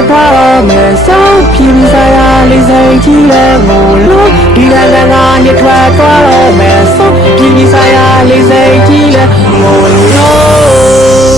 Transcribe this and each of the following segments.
စောင်းပြင်းစားရလေးစိတ်ကြီးလဲငိုလို့ဒီလန်ကညထွက်သွားတော့မယ်စောင်းပြင်းစားရလေးစိတ်ကြီးလဲငိုလို့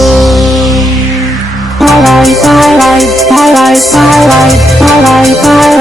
Highlight, highlight, highlight, highlight, highlight, highlight, highlight,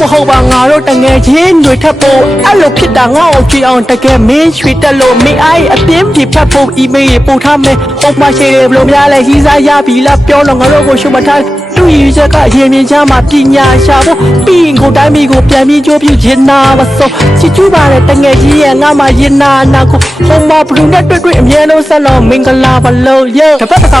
ရှိတူတော့မဟုတ်ပါငါတို့တငယ်ချင်းတွေထပ်ဖို့အဲ့လိုဖြစ်တာငါ့ကိုကြည့်အောင်တကယ်မင်းရွှေတက်လို့မင်းအိုင်အပြင်းပြဖတ်ဖို့ email ရေပို့ထားမယ်ဟိုမှာရှိတယ်ဘလို့များလဲကြီးစားရပြီလားပြောတော့ငါတို့ကိုရှုမထား သူရည်ချက်ကရေမြင့်ချမ်းမှာပညာရှာဖို့ပြီးရင်ကိုတိုင်းမိကိုပြန်ပြီးကြိုးပြခြင်းနာမစိုးချစ်ကျူးပါတဲ့တငယ်ကြီးရဲ့ငါမှရင်နာနာကိုဟိုမှာဘလူးနဲ့တွေ့တွေ့အမြဲလုံးဆက်လို့မင်္ဂလာပါလို့ရေတပတ်တစ်ခါ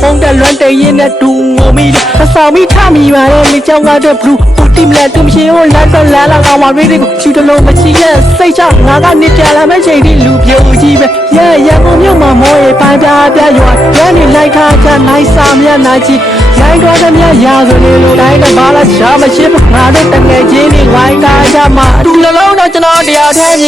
ဖုန်းတက်လွမ်းတရင်နဲ့တူငိုမိတယ်အဆောင်မိထမိပါလေမိချောင်းကတော့ဘလူးပူတိမလဲသူမရှိဘူးလမ်းတော့လမ်းလာကောင်မလေးတွေကိုချူတလုံးမချီရဲ့စိတ်ချငါကနေပြန်လာမယ့်ချိန်ထိလူပြိုကြီးပဲရဲရန်ကုန်မြို့မှာမောရေပိုင်းပြားပြားရွာရန်နေလိုက်ခါချနိုင်စာမြတ်နာကြီး ရိုင်းတော်သမျှရာဇဝင်လိုတိုင်းကဘာလာရှာမရှိဘူးငါတို့တငယ်ချင်းတွေဝိုင်းကားကြမှာတူလလုံးတော့ကျွန်တော်တရားထဲမြ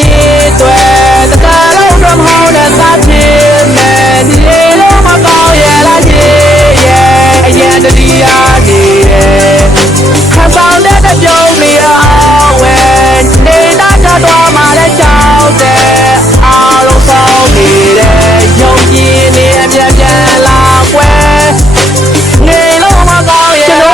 ည်တွေ့တ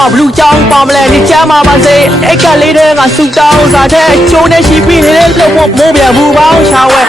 မှာဘလူးကြောင်းပါမလဲဒီချမ်းမှာပါစေအိတ်ကလေးတွေကဆူတောင်းစားတဲ့ချိုးနေရှိပြီးနေတဲ့လို့မိုးပြန်ဘူးပေါင်းရှာဝဲ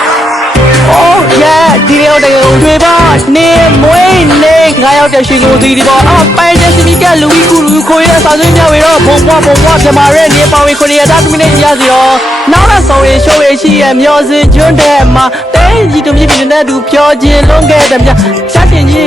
Oh yeah ဒီလိုတကယ်တွေပါနေမွေးနေခါရောက်တဲ့ရှင်ကိုဒီဒီပေါ်အပိုင်တဲ့စီမီကလူဝီကူလူကိုရစာသွင်းပြဝေတော့ဘုံဘွားဘုံဘွားပြမာရဲနေပါဝေခွေရတာတမင်းနေရစီရောနောက်တော့ဆောင်ရရှိုးရရှိရမျောစင်ကျွန်းတဲ့မှာတဲကြီးတို့မြည်ပြနေတဲ့သူပြောခြင်းလုံးခဲ့တယ်မြ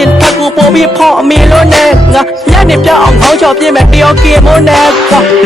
စတင်ကြီးထပ်ကိုပေါ်ပြီးဖောက်အမေလုံးနဲ့ငါညနေပြောင်းအောင်ခေါင်းချော်ပြင်းမဲ့တယောကင်မွန်းနဲ့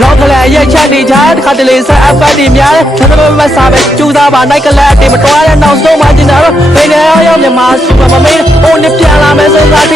လောကလည်းရက်ချက်နေကြတခါတလေဆက်အဖတ်တွေများတယ်သသမမစားပဲကျူသားပါနိုင်ကလေးအတေမတော်တဲ့နောက်ဆုံးမှကျင်တာတော့ဘယ်နေရောရောက်မြန်မာစူပါမမေးအိုးနဲ့ပြန်လာမယ်စဉ်းစား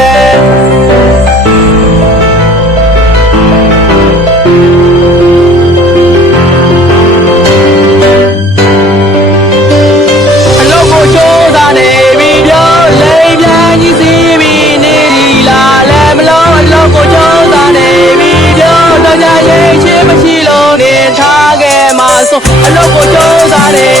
party.